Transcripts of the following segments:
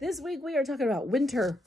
This week we are talking about winter.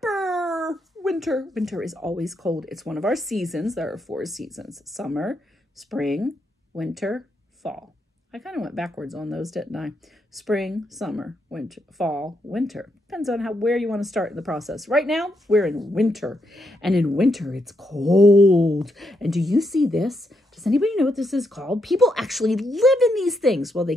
Brr, winter. Winter is always cold. It's one of our seasons. There are four seasons summer, spring, winter, fall. I kind of went backwards on those, didn't I? Spring, summer, winter, fall, winter. Depends on how where you want to start in the process. Right now, we're in winter. And in winter, it's cold. And do you see this? Does anybody know what this is called? People actually live in these things. Well, they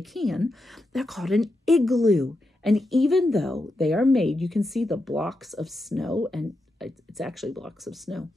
can. They're called an igloo. And even though they are made, you can see the blocks of snow, and it's actually blocks of snow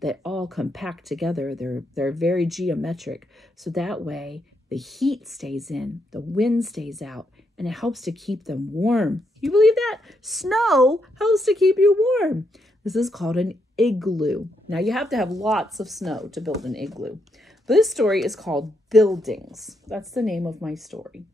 that all compact together. They're they're very geometric. So that way the heat stays in, the wind stays out, and it helps to keep them warm. You believe that? Snow helps to keep you warm. This is called an igloo. Now you have to have lots of snow to build an igloo. This story is called Buildings. That's the name of my story.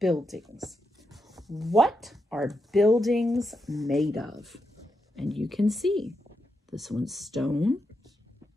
Buildings. What are buildings made of? And you can see this one's stone,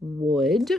wood,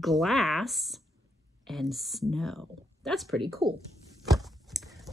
glass, and snow. That's pretty cool.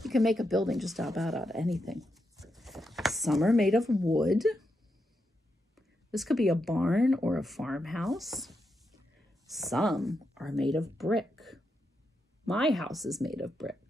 You can make a building just about out of anything. Some are made of wood. This could be a barn or a farmhouse. Some are made of brick. My house is made of brick.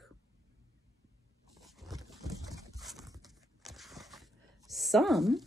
Some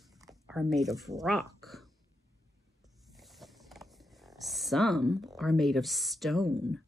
are made of rock. Some are made of stone.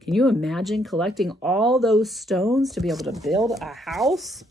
Can you imagine collecting all those stones to be able to build a house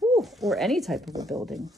Whew, or any type of a building?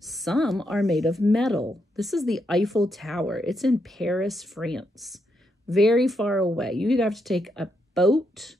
Some are made of metal. This is the Eiffel Tower. It's in Paris, France, very far away. You either have to take a boat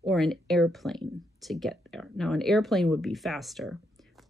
or an airplane to get there. Now, an airplane would be faster.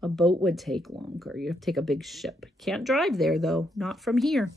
A boat would take longer. You have to take a big ship. Can't drive there, though, not from here.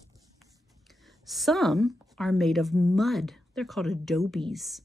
Some are made of mud. They're called adobes.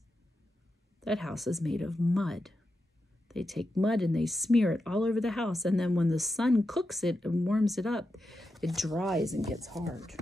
That house is made of mud. They take mud and they smear it all over the house. And then when the sun cooks it and warms it up, it dries and gets hard.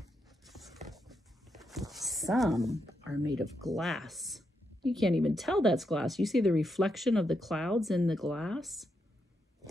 Some are made of glass. You can't even tell that's glass. You see the reflection of the clouds in the glass?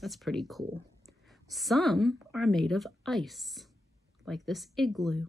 That's pretty cool. Some are made of ice, like this igloo.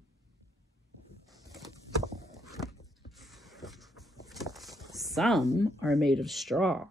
Some are made of straw.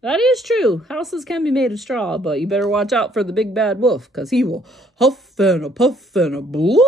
That is true. Houses can be made of straw, but you better watch out for the big bad wolf, because he will huff and a puff and a blow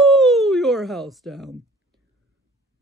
your house down.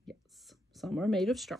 Yes, some are made of straw.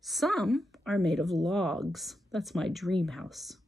Some are made of logs. That's my dream house.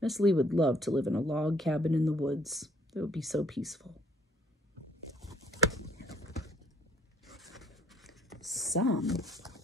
Miss Lee would love to live in a log cabin in the woods. It would be so peaceful. Some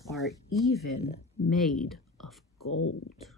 are even made of gold.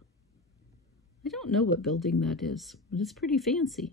I don't know what building that is, but it's pretty fancy.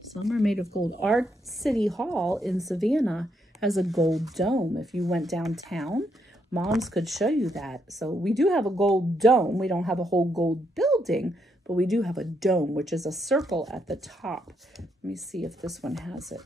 Some are made of gold. Our city hall in Savannah has a gold dome. If you went downtown, moms could show you that. So we do have a gold dome. We don't have a whole gold building, but we do have a dome, which is a circle at the top. Let me see if this one has it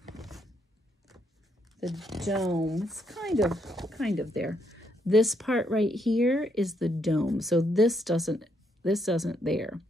the dome. It's kind of, kind of there. This part right here is the dome. So this doesn't, this doesn't there.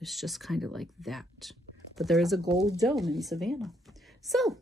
It's just kind of like that. But there is a gold dome in Savannah. So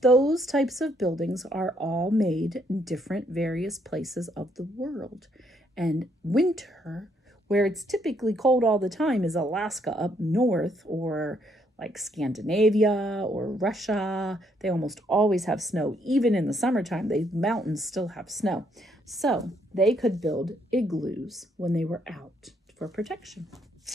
those types of buildings are all made in different various places of the world. And winter, where it's typically cold all the time, is Alaska up north or like Scandinavia or Russia. They almost always have snow. Even in the summertime, the mountains still have snow. So they could build igloos when they were out for protection.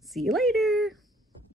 See you later.